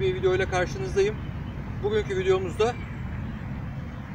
bir video ile karşınızdayım. Bugünkü videomuzda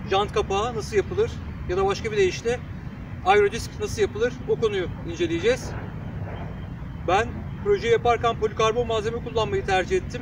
jant kapağı nasıl yapılır ya da başka bir deyişle aerodisk nasıl yapılır o konuyu inceleyeceğiz. Ben proje yaparken polikarbon malzeme kullanmayı tercih ettim.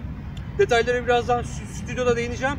Detaylara birazdan stüdyoda değineceğim.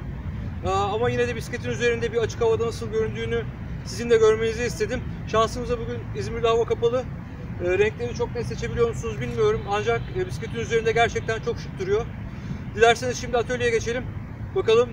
Ama yine de bisikletin üzerinde bir açık havada nasıl göründüğünü sizin de görmenizi istedim. Şansımıza bugün İzmir'de hava kapalı. E, renkleri çok net seçebiliyor musunuz bilmiyorum. Ancak e, bisikletin üzerinde gerçekten çok şık duruyor. Dilerseniz şimdi atölyeye geçelim. Bakalım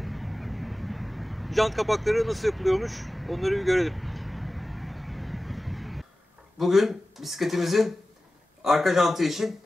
jant kapakları nasıl yapılıyormuş. Onları bir görelim. Bugün bisikletimizin arka jantı için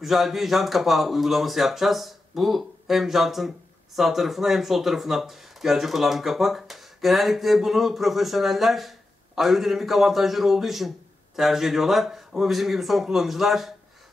güzel bir jant kapağı uygulaması yapacağız. Bu hem jantın sağ tarafına hem sol tarafına gelecek olan bir kapak. Genellikle bunu profesyoneller aerodinamik avantajları olduğu için tercih ediyorlar. Ama bizim gibi son kullanıcılar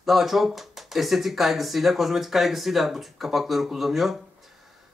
daha çok estetik kaygısıyla, kozmetik kaygısıyla bu tip kapakları kullanıyor.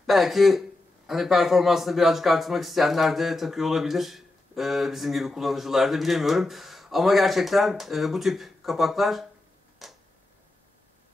Belki hani performansını birazcık artırmak isteyenler de takıyor olabilir. Ee, bizim gibi kullanıcılar da bilemiyorum. Ama gerçekten e, bu tip kapaklar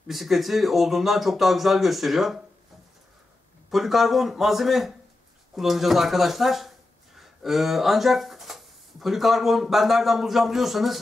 bisikleti olduğundan çok daha güzel gösteriyor. Polikarbon malzeme kullanacağız arkadaşlar. Ee, ancak polikarbon ben nereden bulacağım diyorsanız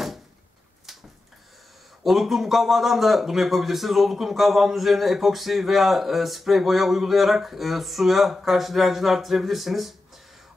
oluklu mukavvadan da bunu yapabilirsiniz. Oluklu mukavvanın üzerine epoksi veya e, sprey boya uygulayarak e, suya karşı direncini arttırabilirsiniz.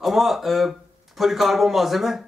Ama e, polikarbon malzeme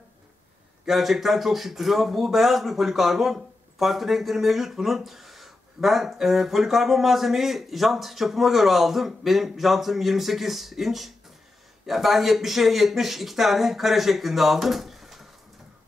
gerçekten çok şık. Bu beyaz bir polikarbon. Farklı renkleri mevcut bunun. Ben e, polikarbon malzemeyi jant çapıma göre aldım. Benim jantım 28 inç. Ya ben 70'e 70 iki tane kare şeklinde aldım.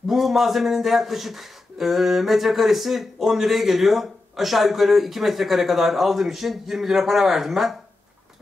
Bu malzemenin de yaklaşık e, metrekaresi 10 liraya geliyor. Aşağı yukarı 2 metrekare kadar aldığım için 20 lira para verdim ben.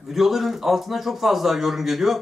Videoların altına çok fazla yorum geliyor.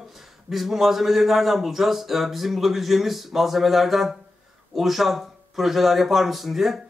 Biz bu malzemeleri nereden bulacağız? E, bizim bulabileceğimiz malzemelerden oluşan projeler yapar mısın diye.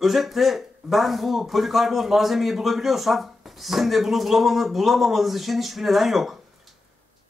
Özetle ben bu polikarbon malzemeyi bulabiliyorsam sizin de bunu bulamamanız için hiçbir neden yok.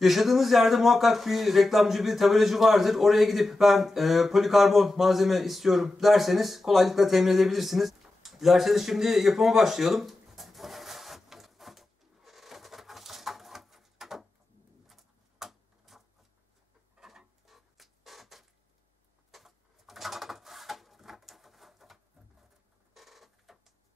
Yaşadığınız yerde muhakkak bir reklamcı, bir tabelacı vardır. Oraya gidip ben e, polikarbon malzeme istiyorum derseniz kolaylıkla temin edebilirsiniz. Dilerseniz şimdi yapıma başlayalım.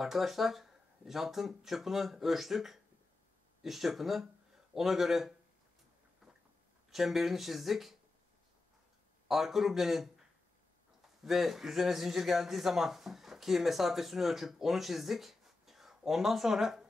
Arkadaşlar jantın çapını ölçtük. İş çapını. Ona göre çemberini çizdik. Arka rublenin ve üzerine zincir geldiği zaman ki mesafesini ölçüp onu çizdik. Ondan sonra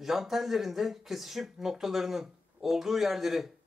jantellerinde kesişim noktalarının olduğu yerleri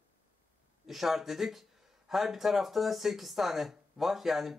işaretledik. Her bir tarafta 8 tane var. Yani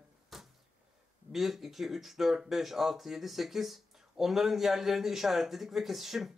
1, 2, 3, 4, 5, 6, 7, 8. Onların yerlerini işaretledik ve kesişim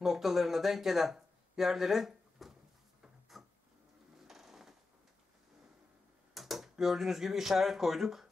noktalarına denk gelen yerlere gördüğünüz gibi işaret koyduk.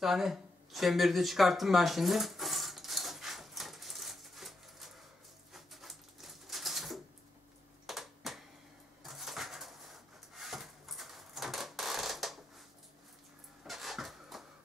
Tane çemberi de çıkarttım ben şimdi.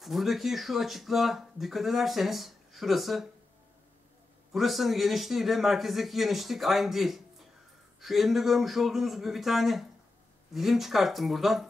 Buradaki şu açıklığa dikkat ederseniz şurası burasının genişliği ile merkezdeki genişlik aynı değil. Şu elimde görmüş olduğunuz gibi bir tane dilim çıkarttım buradan.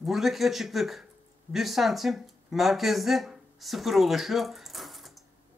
Buradaki açıklık 1 santim. Merkezde sıfıra ulaşıyor.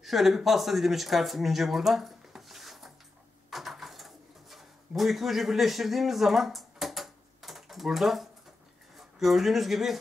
Şöyle bir pasta dilimi çıkarttım ince buradan. Bu iki ucu birleştirdiğimiz zaman burada gördüğünüz gibi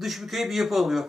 dış bükey bir yapı alıyor.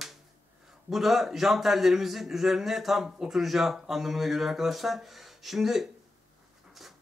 Bu da jantellerimizin üzerine tam oturacağı anlamına göre arkadaşlar. Şimdi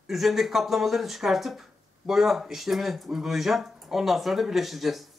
üzerindeki kaplamaları çıkartıp boya işlemini uygulayacağım. Ondan sonra da birleştireceğiz.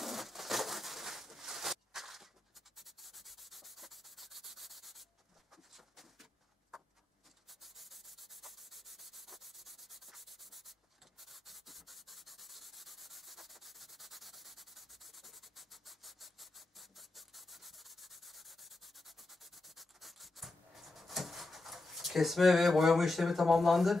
Kesme ve boyama işlemi tamamlandı.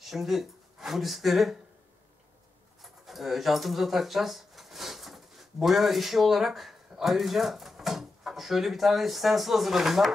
Şimdi bu diskleri e, jantımıza takacağız. Boya işi olarak ayrıca şöyle bir tane stencil hazırladım ben.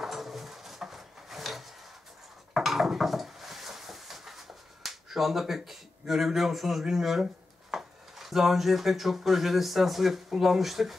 Şu anda pek görebiliyor musunuz bilmiyorum. Daha önce pek çok projede stencil yapıp kullanmıştık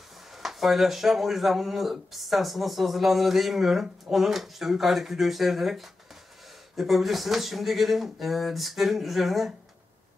paylaşacağım. O yüzden bunun sistemsi nasıl hazırlandığına değinmiyorum. Onu işte yukarıdaki videoyu seyrederek yapabilirsiniz. Şimdi gelin e, disklerin üzerine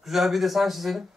güzel bir desen çizelim.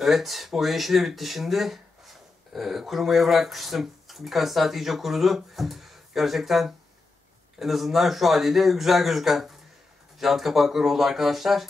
Evet boya işi de bitti şimdi. Ee, kurumaya bırakmıştım. Birkaç saat iyice kurudu. Gerçekten en azından şu haliyle güzel gözüken jant kapakları oldu arkadaşlar.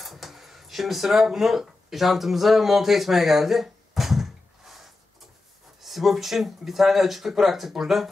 Şimdi sıra bunu jantımıza monte etmeye geldi. Sibop için bir tane açıklık bıraktık burada.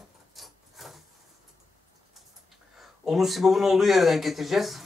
Onu sibopun olduğu yere denk getireceğiz.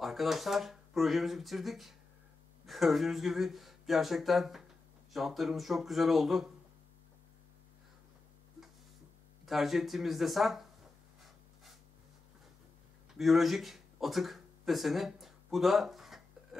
Arkadaşlar projemizi bitirdik. Gördüğünüz gibi gerçekten jantlarımız çok güzel oldu. Tercih ettiğimiz desen biyolojik atık deseni. Bu da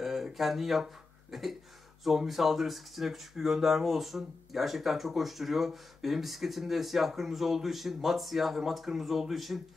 e, kendin yap zombi saldırısı kitine küçük bir gönderme olsun. Gerçekten çok hoş duruyor. Benim bisikletim de siyah kırmızı olduğu için, mat siyah ve mat kırmızı olduğu için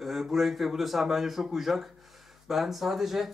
e, bu renk ve bu desen bence çok uyacak. Ben sadece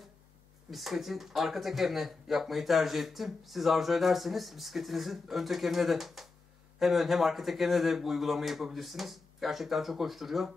bisikletin arka tekerine yapmayı tercih ettim. Siz arzu ederseniz bisikletinizin ön tekerine de hem ön hem arka tekerine de bu uygulamayı yapabilirsiniz. Gerçekten çok hoş duruyor.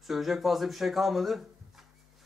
Söyleyecek fazla bir şey kalmadı.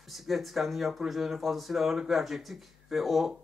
Bisiklet kendi projelerine fazlasıyla ağırlık verecektik ve o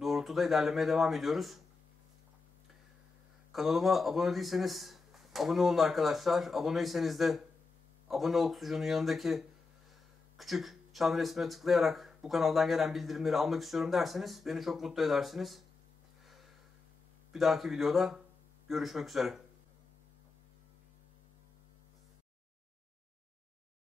doğrultuda ilerlemeye devam ediyoruz. Kanalıma abone değilseniz abone olun arkadaşlar. Aboneyseniz de abone ol tuşunun yanındaki küçük çan resmine tıklayarak bu kanaldan gelen bildirimleri almak istiyorum derseniz beni çok mutlu edersiniz. Bir dahaki videoda görüşmek üzere.